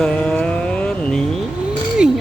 คนนี่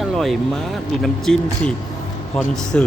อร่อยมากดูน้ำจิ้มสิพอนสึ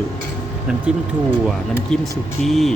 น้ำจิ้มถั่ว น้ำจิ้มสุกี้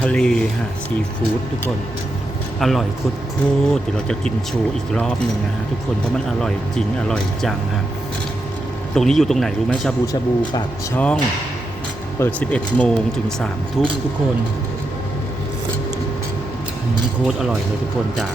ทะเลฮะซีฟู้ดทุกคนอร่อยโคตรๆเดี๋ยวเราจะกินโชว์อีกรอบหนึ่งนะฮะทุกคนเพราะมันอร่อยจริงอร่อยจังฮะตรงนี้อยู่ตรงไหนรู้ไหมชาบูชาบูปากช่อง เปิด 11 โมงถึง 3 ทุ่มทุกคนอืมโคตรอร่อยเลยทุกคนจ๋า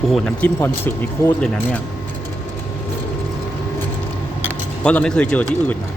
โอ้โห น้ำจิ้มพรสึกนี่โคตรเลยนะเนี่ย เพราะเราไม่เคยเจอที่อื่นนะ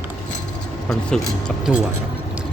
พรสึกกับถั่ว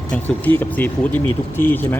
อย่างสุกี้กับซีฟู้ดที่มีทุกที่ใช่ไหม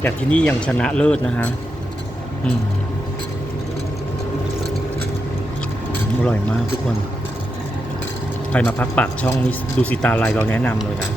แต่ที่นี่ยังชนะเลิศนะฮะอืมอร่อยมากทุกคน ใครมาพักปากช่องนี้ดูสิตาลายเราแนะนำเลยนะ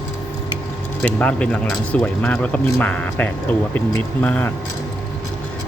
เป็นบ้านเป็นหลังๆสวยมาก แล้วก็มีหมาแปดตัวเป็นมิตรมาก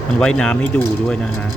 มันว่ายน้ำให้ดูด้วยนะฮะ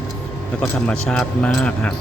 แล้วก็ธรรมชาติมากฮะ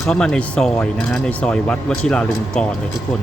เข้ามาในซอยนะฮะในซอยวัดวชิราลงกรณ์เลยทุกคน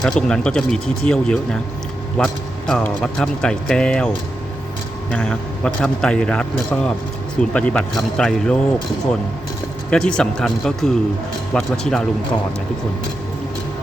แล้วตรงนั้นก็จะมีที่เที่ยวเยอะนะ วัดเอ่อวัดถ้ำไก่แก้วนะฮะวัดถ้ำไตรรัตน์แล้วก็ศูนย์ปฏิบัติธรรมไตรโลกทุกคนและที่สำคัญก็คือวัดวชิราลงกรณ์นะทุกคน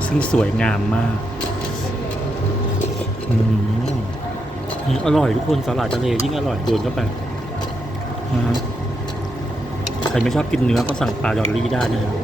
ซึ่งสวยงามมากอืมอืมอร่อยทุกคนสลัดทะเลยิ่งอร่อยโดนเข้าไปนะฮะ รไม่ชอบกินเนื้อก็สั่งปลาดอลลี่ได้นะครับ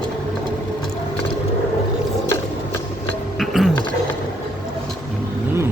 อืม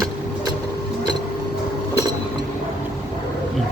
อืม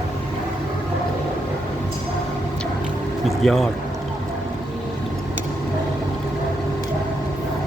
สุดยอด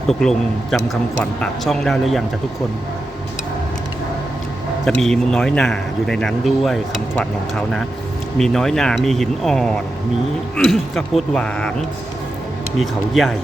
ตกลงจำคำขวัญปากช่องได้หรือยังจ้ะทุกคน จะมีน้อยหนาอยู่ในนั้นด้วยคำขวัญของเขานะ มีน้อยนา มีหินอ่อน มีกระพุดหวาน มีเขาใหญ่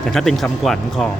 แต่ถ้าเป็นคำขวัญของ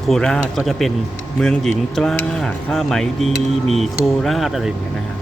โคราชก็จะเป็นเมืองหญิงกล้า ผ้าไหมดี มีโคราชอะไรอย่างเงี้ยนะฮะ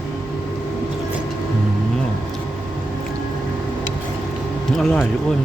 อืมอร่อยทุกคน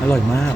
อร่อยมาก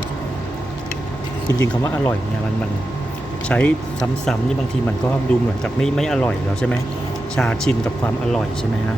จริงๆคำว่าอร่อยเนี่ยมันมัน ใช้ซ้ำๆนี่บางทีมันก็ดูเหมือนกับไม่ไม่อร่อยแล้วใช่ไหมชาชินกับความอร่อยใช่ไหมฮะ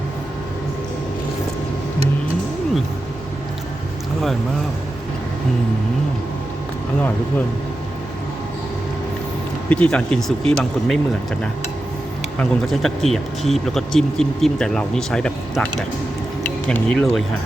อืมอร่อยมากอืมอร่อยทุกคนวิธีการกินสุกี้บางคนไม่เหมือนกันนะ บางคนก็ใช้ตะเกียบคีบแล้วก็จิ้มจิ้มจิ้มแต่เรานี่ใช้แบบตักแบบ อย่างนี้เลยฮะ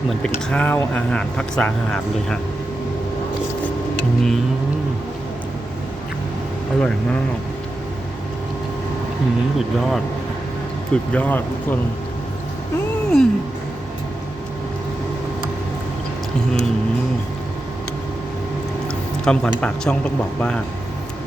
เหมือนเป็นข้าวอาหารพักษาอาหารเลยฮะ อืม อร่อยมากอืมสุดยอด สุดยอดทุกคน อืมคำขวัญปากช่องต้องบอกว่า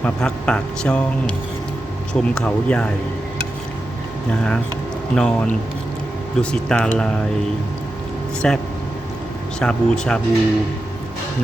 มาพักปากช่อง ชมเขาใหญ่ นะฮะ นอนดูสิตาลายแซบชาบูชาบู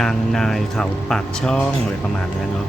นางนายเขาปากช่องอะไรประมาณนี้เนาะ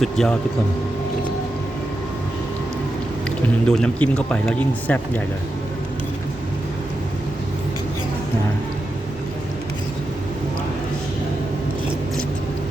สุดยอดทุกคนโดนน้ำจิ้มเข้าไปแล้วยิ่งแซ่บใหญ่เลยนะ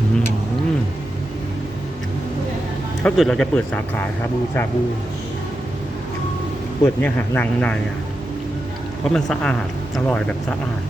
อืมถ้าเกิดเราจะเปิดสาขาชาบูชาบู เปิดเนี่ยฮะนางในอะ เพราะมันสะอาด อร่อยแบบสะอาด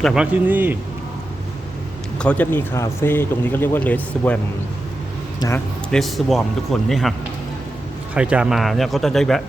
แต่ว่าที่นี่ เขาจะมีคาเฟ่ตรงนี้ก็เรียกว่าเลสแวมนะเลสวอมทุกคนนี่ฮะใครจะมาเนี่ยก็จะได้แวะ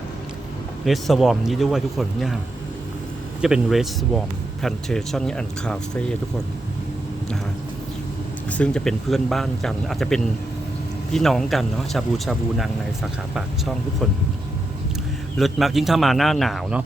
เลสวอมนี้ด้วยทุกคนเนี่ยฮะจะเป็น Red Swarm Plantation and Cafe ทุกคนนะฮะซึ่งจะเป็นเพื่อนบ้านกัน อาจจะเป็นพี่น้องกันเนาะชาบูชาบูนางในสาขาปากช่องทุกคนเลิศมากยิ่งถ้ามาหน้าหนาวเนาะ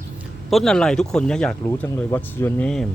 ต้นอะไรทุกคนเนี่ยอยากรู้จังเลย what's your name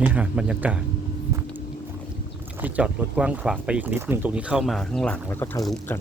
นี่ฮะบรรยากาศ ที่จอดรถกว้างขวางไปอีกนิดนึงตรงนี้เข้ามาข้างหลังแล้วก็ทะลุกัน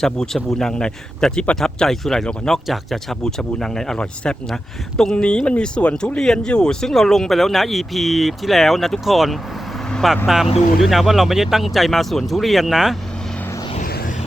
ชาบูชาบูนางใน แต่ที่ประทับใจคืออะไรเรานอกจากจะชาบูชาบูนางในอร่อยแซ่บนะ ตรงนี้มันมีสวนทุเรียนอยู่ ซึ่งเราลงไปแล้วนะ EP ที่แล้วนะทุกคนฝากตามดูด้วยนะว่าเราไม่ได้ตั้งใจมาสวนทุเรียนนะ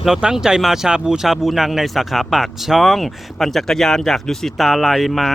เราตั้งใจมาชาบูชาบูนางในสาขาปากช่อง ปั่นจักรยานจากดุสิตาลัยมา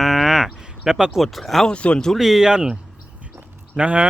และปรากฏเอ้าสวนทุเรียนนะฮะ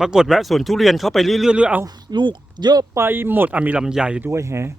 ปรากฏแวะสวนทุเรียนเข้าไปเรื่อยๆเอาลูกเยอะไปหมดอะมีลำไยด้วยแฮะ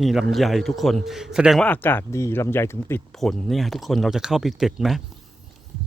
นี่ลำไยทุกคน แสดงว่าอากาศดีลำไยถึงติดผลเนี่ยทุกคนเราจะเข้าไปเก็บไหม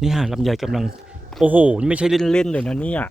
นี่ฮะลำไยกำลัง โอ้โหไม่ใช่เล่นๆเลยนะเนี่ย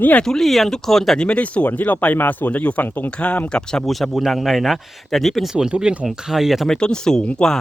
นี่ไงทุเรียนทุกคนแต่นี่ไม่ได้สวนที่เราไปมาสวนจะอยู่ฝั่งตรงข้ามกับชาบูชาบูนางในนะ แต่นี่เป็นสวนทุเรียนของใครอะทำไมต้นสูงกว่า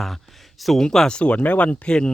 สูงกว่าสวนแม่วันเพ็ญ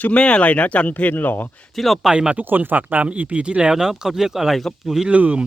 ชื่อแม่อะไรนะ จันเพ็ญเหรอ ที่เราไปมาทุกคนฝากตามอีพีที่แล้วนะเขาเรียกอะไรก็ดูที่ลืม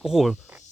โอ้โห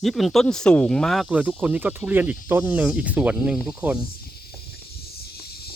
นี่เป็นต้นสูงมากเลยทุกคนนี่ก็ทุเรียนอีกต้นหนึ่งอีกสวนหนึ่งทุกคน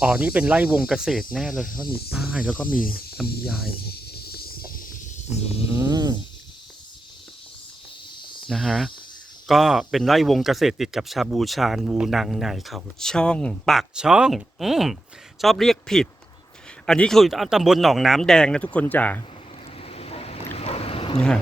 อ๋อนี่เป็นไร่วงเกษตรแน่เลยเพราะมีป้ายแล้วก็มีลำไยอืมนะฮะก็เป็นไร่วงเกษตรติดกับชาบูชานวูนางในเขาช่อง ปากช่อง อืมชอบเรียกผิด อันนี้คือตำบลหนองน้ำแดงนะทุกคนจ๋าเนี่ยฮะ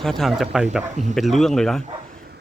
ถ้าทางจะไปแบบเป็นเรื่องเลยนะ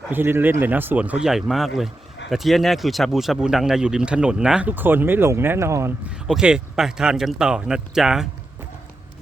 ไม่ใช่เล่นๆเลยนะสวนเขาใหญ่มากเลย แต่ที่แน่คือชาบูชาบูดังในอยู่ริมถนนนะ ทุกคนไม่หลงแน่นอน โอเค ไปทานกันต่อนะจ๊ะ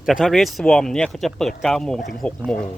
แต่ถ้าเรสวอมเนี่ยเขาจะเปิด 9 โมงถึง 6 โมง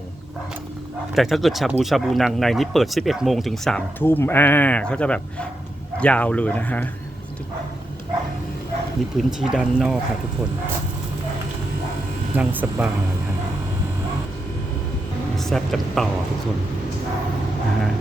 แต่ถ้าเกิดชาบูชาบูนางในนี่เปิด 11 โมงถึง 3 ทุ่มอ่าเขาจะแบบยาวเลยนะฮะ นี่พื้นที่ด้านนอกค่ะทุกคน นั่งสบายค่ะแซบกันต่อทุกคนนะฮะ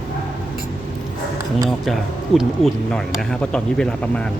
ข้างนอกจะอุ่นๆหน่อยนะฮะเพราะตอนนี้เวลาประมาณ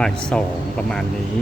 บ่ายสองประมาณนี้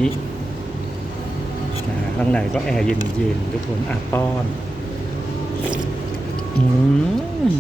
นะฮะข้างในก็แอร์เย็นๆทุกคนอะป้อน อืม